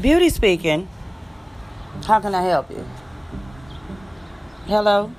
Beauty speaking. How can I help you? Hello?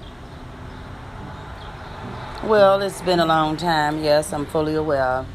Well, it's been a long time. Yes, I'm fully aware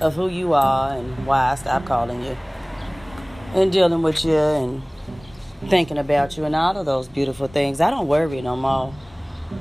of who you are and why I stopped calling you and dealing with you and thinking about you and all of those beautiful things. I don't worry no more.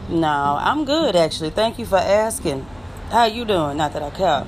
No, I'm good actually. Thank you for asking. How you doing? Not that I care.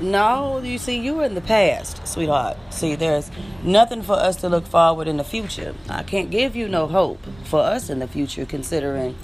No, you see, you were in the past, sweetheart. See, there's nothing for us to look forward in the future. I can't give you no hope for us in the future, considering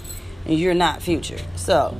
you're not future. So,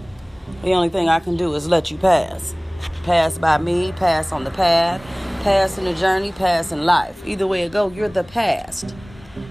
the only thing I can do is let you pass. Pass by me, pass on the path, pass in the journey, pass in life. Either way it go, you're the past.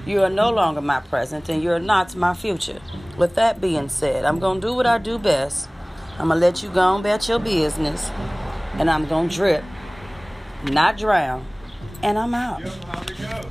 You are no longer my present, and you're not my future. With that being said, I'm gonna do what I do best. I'm gonna let you go on about your business and I'm gonna drip, not drown, and I'm out. Yep, how'd it go?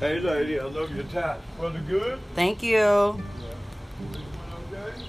Hey lady, I love your tats. Was it good? Thank you. Yeah. Okay?